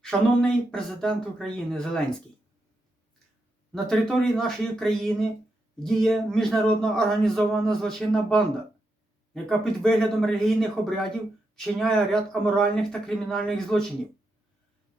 Шановний президент України Зеленський, на території нашої країни діє міжнародна організована злочинна банда, яка під виглядом релігійних обрядів вчиняє ряд аморальних та кримінальних злочинів,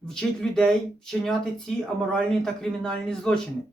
вчить людей вчиняти ці аморальні та кримінальні злочини.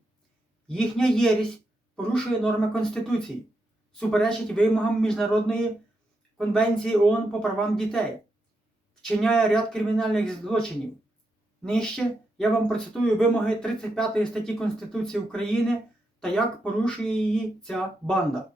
Їхня єрість порушує норми Конституції, суперечить вимогам Міжнародної конвенції ООН по правам дітей, вчиняє ряд кримінальних злочинів. Нижче я вам процитую вимоги 35 статті Конституції України та як порушує її ця банда.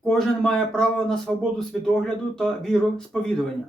Кожен має право на свободу свідогляду та віросповідування.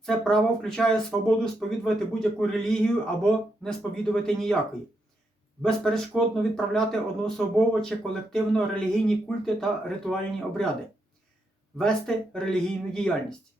Це право включає свободу сповідувати будь-яку релігію або не сповідувати ніякої, безперешкодно відправляти одноособово чи колективно релігійні культи та ритуальні обряди, вести релігійну діяльність.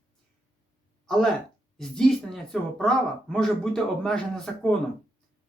Але здійснення цього права може бути обмежене законом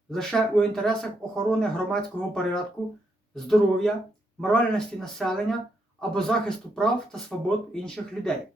лише у інтересах охорони громадського порядку, здоров'я, моральності населення або захисту прав та свобод інших людей.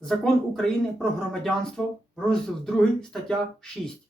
Закон України про громадянство, розділ 2, стаття 6.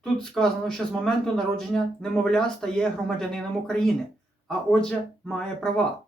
Тут сказано, що з моменту народження немовля стає громадянином України, а отже, має права.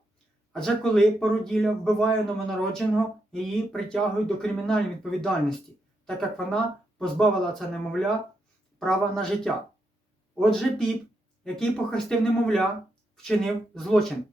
Адже коли породілля вбиває новонародженого, її притягують до кримінальної відповідальності, так як вона позбавила це немовля права на життя. Отже, піп, який похрестив немовля, вчинив злочин,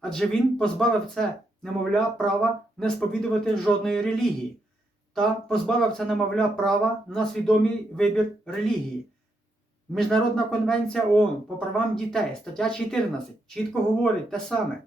адже він позбавив це немовля права не сповідувати жодної релігії, та позбавив це немовля права на свідомий вибір релігії. Міжнародна конвенція ООН по правам дітей, стаття 14, чітко говорить те саме.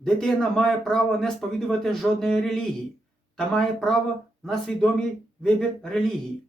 Дитина має право не сповідувати жодної релігії та має право на свідомий вибір релігії.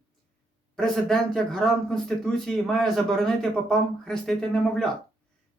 Президент, як гарант Конституції, має заборонити попам хрестити немовлят.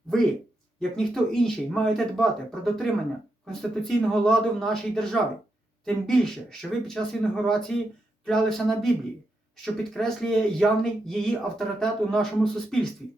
Ви, як ніхто інший, маєте дбати про дотримання конституційного ладу в нашій державі, тим більше, що ви під час інаугурації клялися на Біблії, що підкреслює явний її авторитет у нашому суспільстві,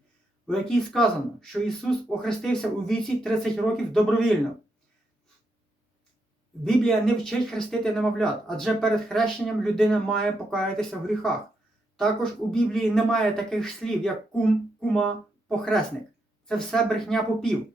у якій сказано, що Ісус охрестився у віці 30 років добровільно. Біблія не вчить хрестити немовлят, адже перед хрещенням людина має покаятися в гріхах. Також у Біблії немає таких слів, як кум, кума, похресник. Це все брехня попів.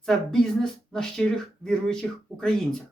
Це бізнес на щирих віруючих українцях.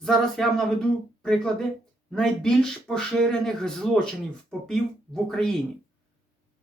Зараз я вам наведу приклади найбільш поширених злочинів попів в Україні.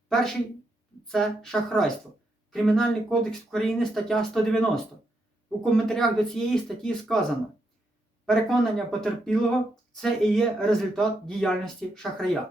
Перший це шахрайство. Кримінальний кодекс України стаття 190. У коментарях до цієї статті сказано: переконання потерпілого це і є результат діяльності шахрая.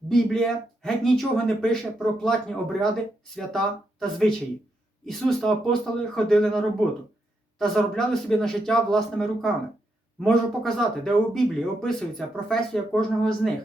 Біблія геть нічого не пише про платні обряди, свята та звичаї. Ісус та апостоли ходили на роботу та заробляли собі на життя власними руками. Можу показати, де у Біблії описується професія кожного з них.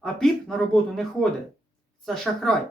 А піп на роботу не ходить. Це шахрай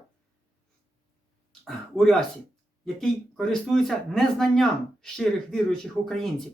у рясі, який користується незнанням щирих віруючих українців.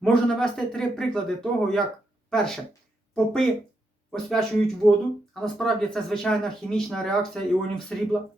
Можу навести три приклади того, як перше, попи освячують воду, а насправді це звичайна хімічна реакція іонів срібла.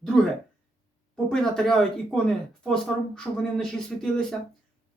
Друге, попи натиряють ікони фосфором, щоб вони вночі світилися,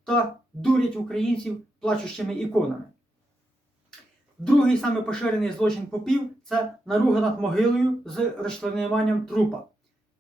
та дурять українців плачущими іконами. Другий саме поширений злочин попів це наруга над могилою з розчленуванням трупа.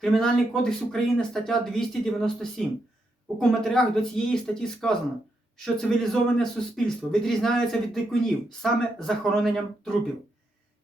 Кримінальний кодекс України стаття 297. У коментарях до цієї статті сказано, що цивілізоване суспільство відрізняється від дикунів саме захороненням трупів.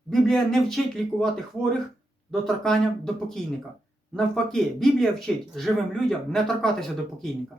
Біблія не вчить лікувати хворих доторканням до покійника. Навпаки, Біблія вчить живим людям не торкатися до покійника.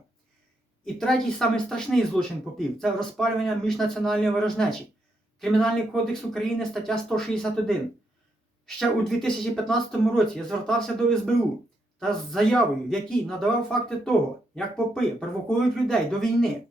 І третій самий страшний злочин попів це розпалювання міжнаціональної ворожнечі. Кримінальний кодекс України стаття 161. Ще у 2015 році я звертався до СБУ та з заявою, в якій надавав факти того, як попи провокують людей до війни.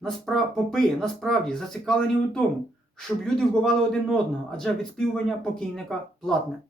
Наспра... Попи насправді зацікавлені у тому, щоб люди вбивали один одного, адже відспівування покійника платне.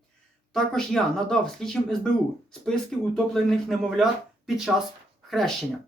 Також я надав слідчим СБУ списки утоплених немовлят під час хрещення.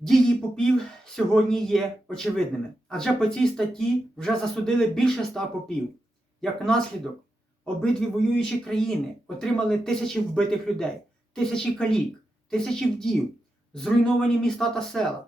Дії попів сьогодні є очевидними, адже по цій статті вже засудили більше ста попів. Як наслідок, обидві воюючі країни отримали тисячі вбитих людей, тисячі калік, тисячі вдів, зруйновані міста та села.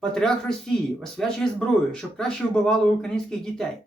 Патріарх Росії освячує зброю, щоб краще вбивало українських дітей.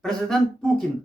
Президент Путін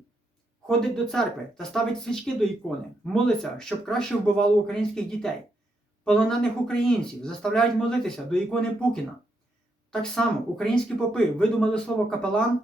ходить до церкви та ставить свічки до ікони, молиться, щоб краще вбивало українських дітей. Полонених українців заставляють молитися до ікони Путіна. Так само українські попи видумали слово капелан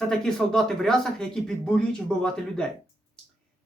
це такі солдати в рясах, які підбурюють вбивати людей.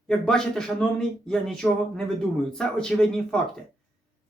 Як бачите, шановний, я нічого не видумую. Це очевидні факти.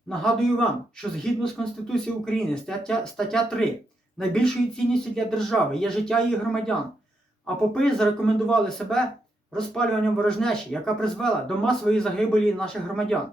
Нагадую вам, що згідно з Конституцією України, стаття, стаття 3, найбільшою цінністю для держави є життя її громадян, а попи зарекомендували себе розпалюванням ворожнечі, яка призвела до масової загибелі наших громадян.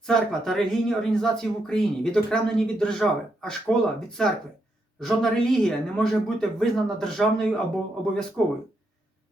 Церква та релігійні організації в Україні відокремлені від держави, а школа від церкви. Жодна релігія не може бути визнана державною або обов'язковою.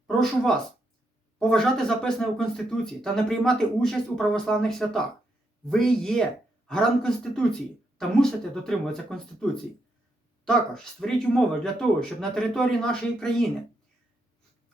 Прошу вас поважати записане у Конституції та не приймати участь у православних святах. Ви є гарант Конституції та мусите дотримуватися Конституції. Також створіть умови для того, щоб на території нашої країни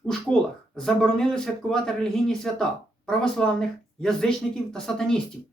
у школах заборонили святкувати релігійні свята православних, язичників та сатаністів.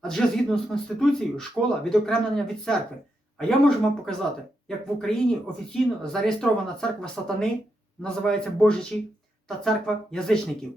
Адже згідно з Конституцією, школа відокремлення від церкви. А я можу вам показати, як в Україні офіційно зареєстрована церква сатани, називається Божичі, та церква язичників.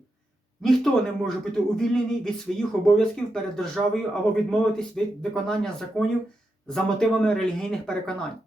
Ніхто не може бути увільнений від своїх обов'язків перед державою або відмовитись від виконання законів за мотивами релігійних переконань.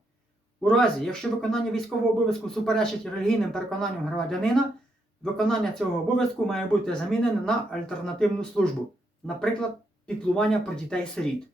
У разі, якщо виконання військового обов'язку суперечить релігійним переконанням громадянина, виконання цього обов'язку має бути замінене на альтернативну службу, наприклад, піклування про дітей-сиріт.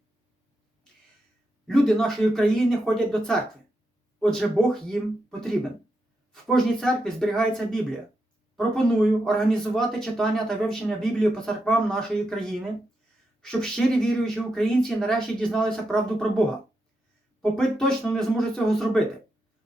Люди нашої країни ходять до церкви, отже, Бог їм потрібен. В кожній церкві зберігається Біблія. Пропоную організувати читання та вивчення Біблії по церквам нашої країни, щоб щирі віруючі українці нарешті дізналися правду про Бога. Попи точно не зможуть цього зробити.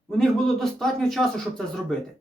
У них було достатньо часу, щоб це зробити.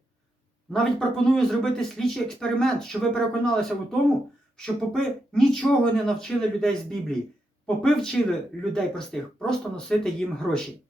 Навіть пропоную зробити слідчий експеримент, щоб ви переконалися у тому, що попи нічого не навчили людей з Біблії. Попи вчили людей простих просто носити їм гроші.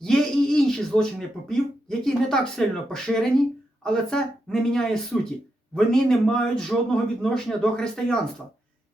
Є і інші злочини попів, які не так сильно поширені, але це не міняє суті. Вони не мають жодного відношення до християнства.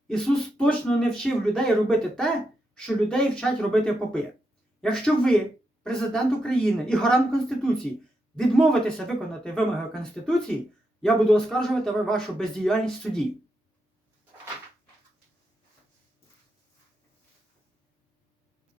Ісус точно не вчив людей робити те, що людей вчать робити попи. Якщо ви, президент України і гарант Конституції, відмовитеся виконати вимоги Конституції, я буду оскаржувати вашу бездіяльність в суді.